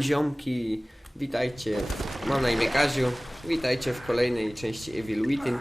Ziomki! Witajcie, mam na imię Kaziu. Witajcie w kolejnej części Evil Within.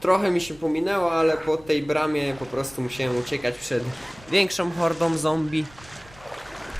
Trochę mi się pominęło, ale po tej bramie po prostu musiałem uciekać przed większą hordą zombie.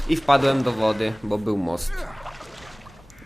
I wpadłem do wody, bo był most.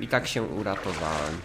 I tak się uratowałem.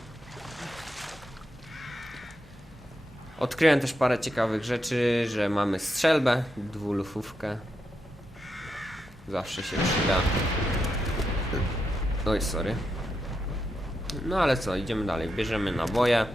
Odkryłem też parę ciekawych rzeczy, że mamy strzelbę, dwulufówkę. Zawsze się przyda. Oj, sorry. No ale co, idziemy dalej. Bierzemy naboje.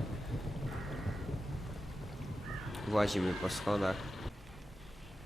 Włazimy po schodach.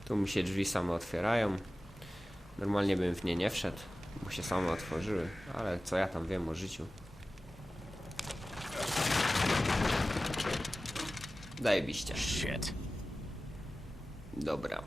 Tu mi się drzwi same otwierają. Normalnie bym w nie nie wszedł, bo się same otworzyły. Ale co ja tam wiem o życiu. Zajebiście. Shit. Dobra.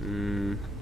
Mm.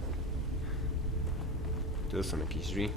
Tu są jakieś drzwi.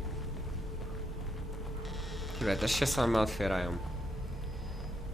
Które też się same otwierają.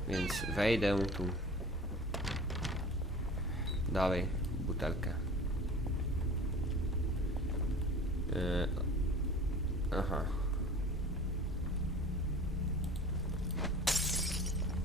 Więc wejdę tu. Dalej, butelkę. Yy. Aha.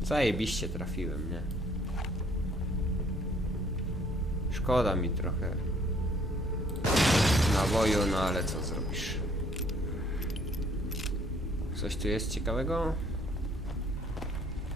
Zajebiście trafiłem, nie? Szkoda mi trochę naboju, no ale co zrobisz? Coś tu jest ciekawego?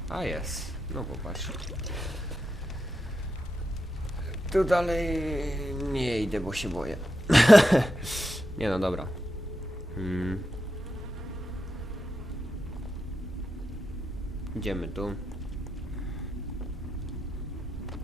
A jest, no popatrz. Tu dalej nie idę, bo się boję. nie no, dobra. Hmm. Idziemy tu.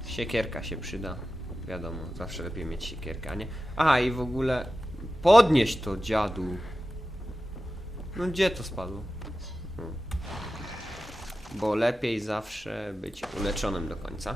Siekierka się przyda. Wiadomo, zawsze lepiej mieć siekierkę, a nie? Aha, i w ogóle... Podnieś to, dziadu! No gdzie to spadło? Hmm. Bo lepiej zawsze być uleczonym do końca.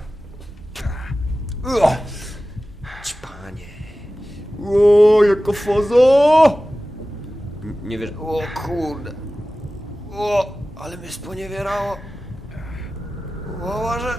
Ua! Ćpanie. O, jaka faza! N- Nie wiesz... O kurde. O, ale mnie sponiewierało. O, może...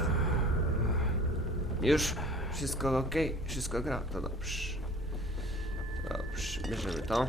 Już? Wszystko ok? Wszystko gra? To dobrze. Dobrze, bierzemy to.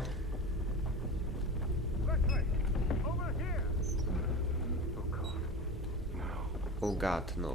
Oh god, no.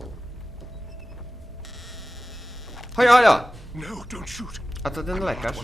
Hoja, hoja! No, don't shoot. A to ten lekarz.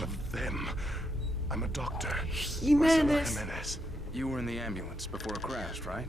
I'm a doctor. Jimenez! Jimenez. You were in the ambulance before it crashed, right?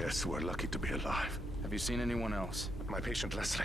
Yes, we're lucky to be alive. Have you seen anyone else? My patient Leslie.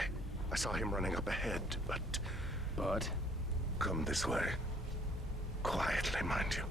I saw him running up ahead, but But come this way. Quietly, mind you.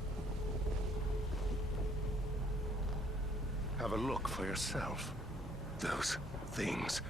Have a look for yourself. Those things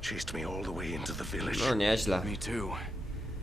chased me all the way into the village. No nieźle. me too.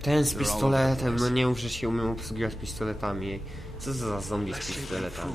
Ten z pistoletem, no nie że się umiem obsługiwać pistoletami. Co to za zombie z pistoletami?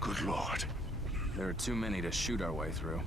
Good lord. There are too many to shoot our way through.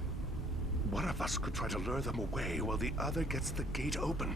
One of us could try to lure them away while the other gets the gate open.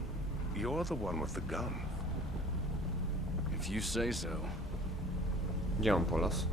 You're the one with the gun. If you say so. Gdzie on polos?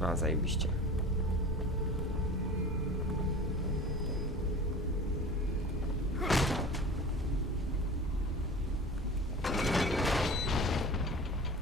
A, zajebiście.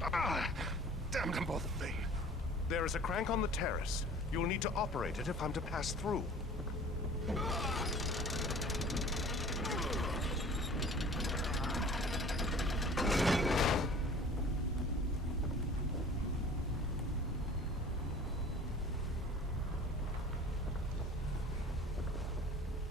Ah! Damn them both thing. There is a crank on the terrace. You'll need to operate it if I'm to pass through.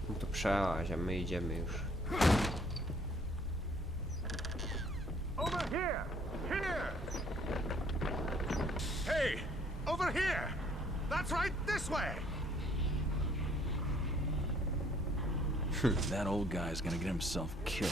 No to przełaź, my idziemy już. Here! That's right, this way! That old guy's gonna get himself killed.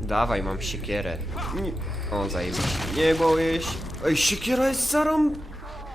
Dawaj, mam siekierę. Nie. O, zajebiście. Nie boję się. Ej, siekiera jest zarąb...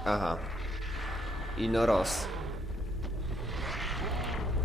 Aha. I no roz.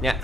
Nie.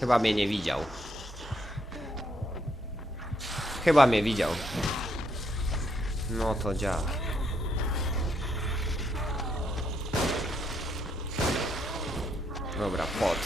Chyba mnie nie widział. Chyba mnie widział. No to działa. Dobra, pot.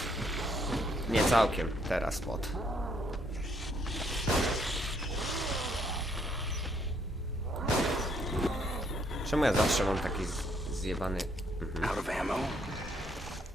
Nie całkiem, teraz pot. Czemu ja zawsze mam taki zjebany... Ammo?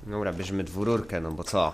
Dobra, bierzemy dwururkę, no bo co?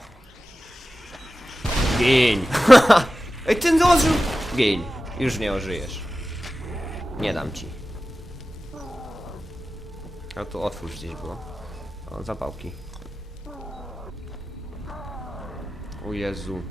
Gień! Ej, ten ożył! Gień. Już nie ożyjesz. Nie dam ci. A tu otwórz gdzieś było. O, zapałki. O Jezu.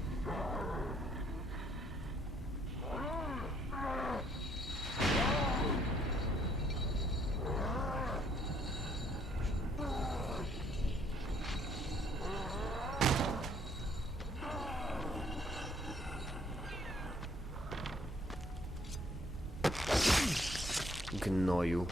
Gnoju.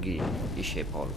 Gin i się pol.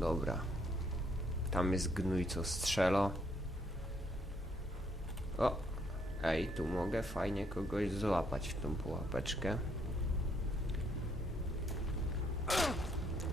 Dobra. Tam jest gnój, co strzela. O! Ej, tu mogę fajnie kogoś złapać w tą pułapeczkę.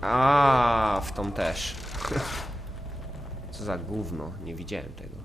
A, w tą też. Co za gówno, nie widziałem tego.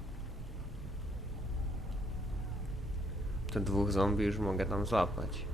Te dwóch zombie już mogę tam złapać.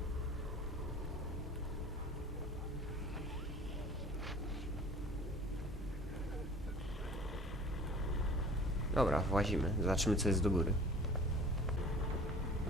Dobra, włazimy. Zobaczymy co jest do góry.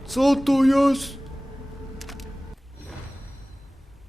Co to jest?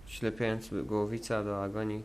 Ślepiając głowica do agonii.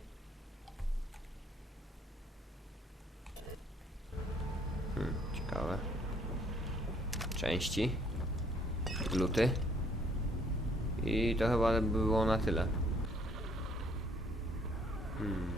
Hmm, ciekawe. Części. Gluty. I to chyba by było na tyle. Hmm.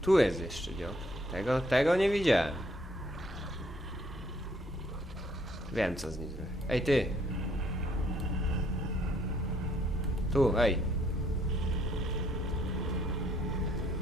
Tu jest jeszcze dział. Tego, tego nie widziałem. Wiem co z nim zrobić. Ej ty! Tu, ej!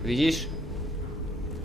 Widzisz?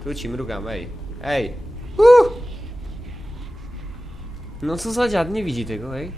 Tu ci mrugam, ej. Ej! Uh! No co za dziad, nie widzi tego, ej.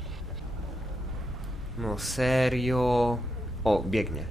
No serio. O, biegnie.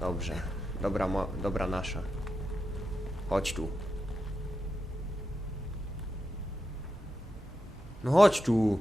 Dobrze. Dobra, mo- dobra nasza. Chodź tu. No chodź tu.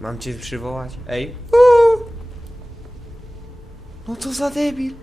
Mam cię przywołać? Ej. Uuu! No co za debil.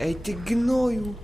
Ej, ty gnoju.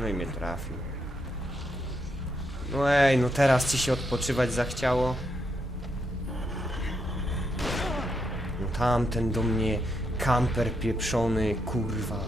No i mnie trafił. No ej, no teraz ci się odpoczywać zachciało. No tamten do mnie kamper pieprzony, kurwa.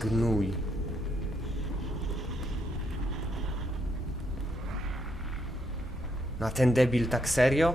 Gnój. Na ten debil tak serio?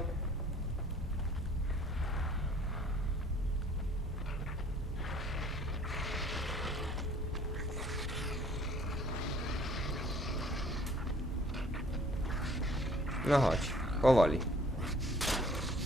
No chodź, powoli.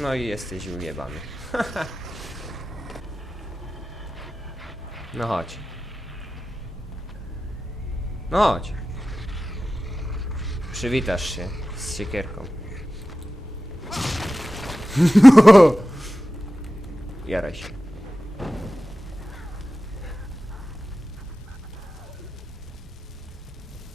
No i jesteś ujebany. no chodź. No chodź. Przywitasz się z siekierką. Jaraj się.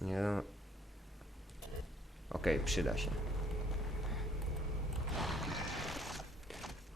Nie. no. Okej, przyda się.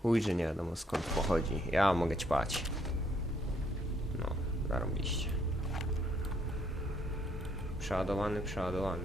Chuj, że nie wiadomo skąd pochodzi. Ja mogę ćpać. No, zarobiście. Przeładowany, przeładowany.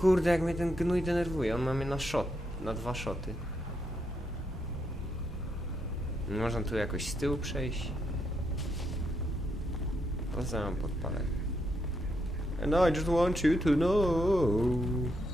Kurde, jak mnie ten gnój denerwuje. On ma mnie na shot, na dwa shoty. Można tu jakoś z tyłu przejść. Poza mam podpalę. And I just want you to know.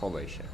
Chowaj się.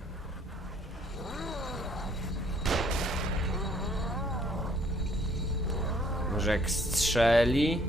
Może jak strzeli?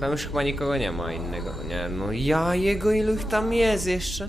Tam już chyba nikogo nie ma innego. Nie, no ja jego ilu ich tam jest jeszcze?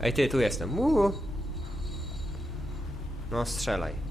Ej, ty, tu jestem. Uuu. No, strzelaj.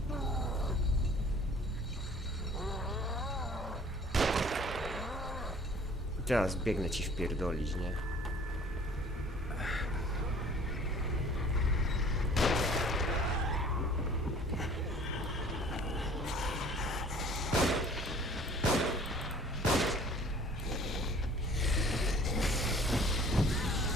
Teraz biegnę ci wpierdolić, nie?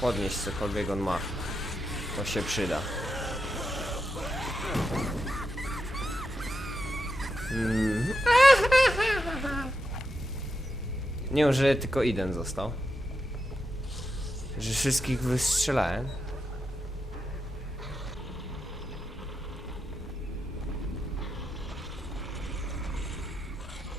Podnieść cokolwiek on ma. To się przyda. Mm. Nie, że tylko jeden został. Że wszystkich wystrzelałem.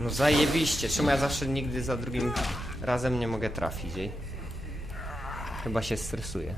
No zajebiście, czemu ja zawsze nigdy za drugim razem nie mogę trafić jej? Chyba się stresuję.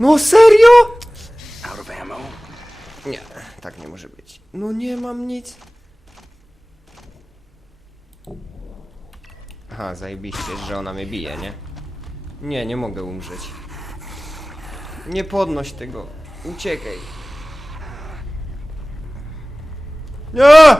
No serio? Out of ammo? Nie, tak nie może być. No nie mam nic. Aha, zajebiście, że ona mnie bije, nie? Nie, nie mogę umrzeć. Nie podnoś tego. Uciekaj. Nie!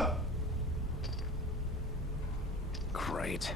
Great.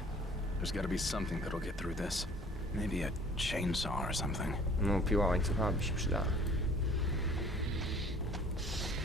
There's gotta be something that'll get through this. Maybe a chainsaw or something. No, piła łańcucha by się przydała.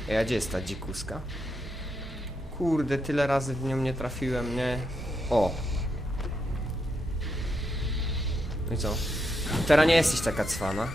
Ej, a gdzie jest ta dzikuska? Kurde, tyle razy w nią nie trafiłem, nie? O! No i co? Teraz nie jesteś taka cwana.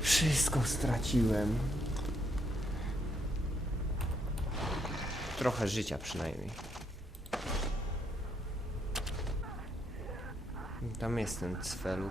Wszystko straciłem. Trochę życia przynajmniej. Tam jest ten cfelu.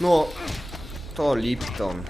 No, to Lipton.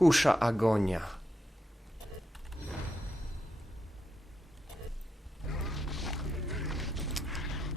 Kusza agonia.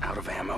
Out of ammo?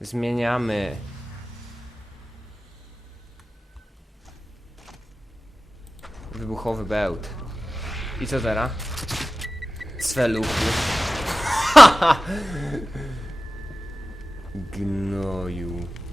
Zmieniamy. Wybuchowy bełt. I co teraz? Sweluchy. Gnoju.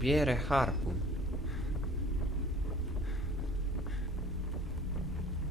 Bierę harpun.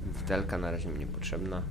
Wdelka na razie mi niepotrzebna.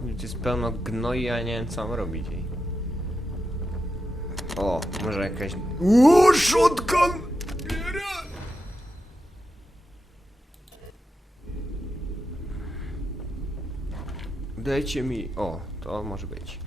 Tu jest pełno gnoi, a nie wiem co mam robić jej. O, może jakaś... Uuu, shotgun! Dajcie mi... O, to może być.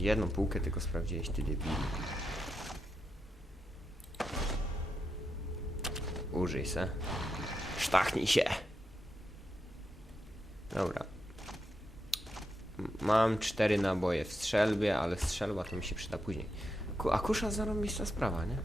Jedną półkę tylko sprawdziłeś, ty debil. Użyj se. Sztachnij się. Dobra. Mam cztery naboje w strzelbie, ale strzelba to mi się przyda później. Ku- A kusza zarąbista sprawa, nie?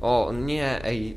O, nie, ej.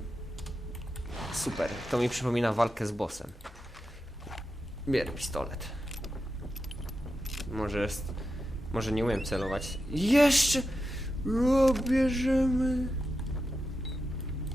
Super, to mi przypomina walkę z bossem. Bierę pistolet. Może jest... Może nie umiem celować. Jeszcze! O, bierzemy!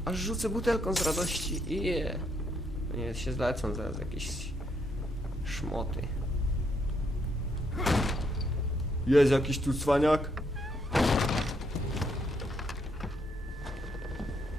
Aż rzucę butelką z radości. Je. Nie się zlecą zaraz jakieś szmoty. Jest jakiś tu cwaniak?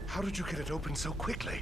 How did you get it open so quickly?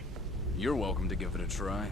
You're welcome to give it a try.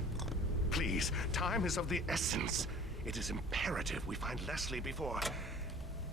Please, time is of the essence. It is imperative we find Leslie before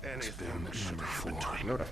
Experiment number four. Dobra.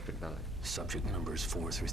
Subject four three.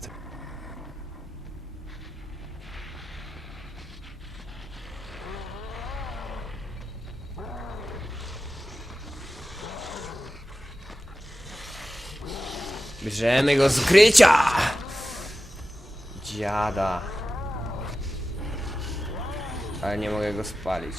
Bierzemy go z krycia! Dziada. Ale nie mogę go spalić.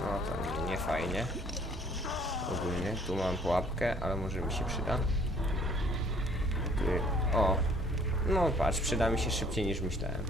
No to nie, nie fajnie. Ogólnie, tu mam pułapkę, ale może mi się przyda. O. No patrz, przyda mi się szybciej niż myślałem.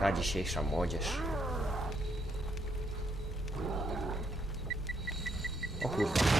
Ta dzisiejsza młodzież. O kurwa.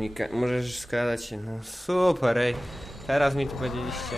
Unika możesz skradać się. No super, ej. Teraz mi tu powiedzieliście.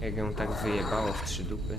Jak ją tak wyjebało w trzy dupy.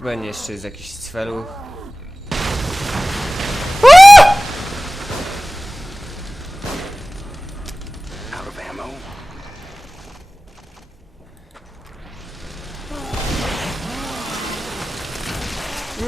Będzie jeszcze z jakichś cfelów.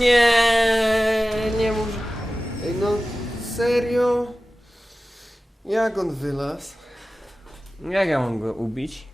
Nie, nie mów. Ej, no serio? Jak on wylazł? Jak ja mam go ubić?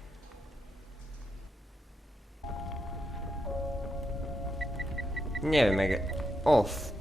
Nie wiem jak... Off.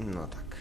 No tak.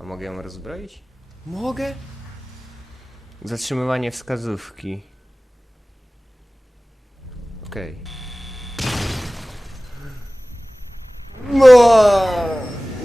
A mogę ją rozbroić? Mogę? Zatrzymywanie wskazówki. Okej. No,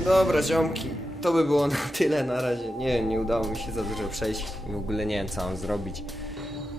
dobra, ziomki. To by było na tyle na razie. Nie, nie udało mi się za dużo przejść. W ogóle nie wiem, co mam zrobić.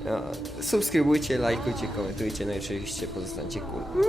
No, subskrybujcie, lajkujcie, komentujcie, no i oczywiście pozostańcie cool.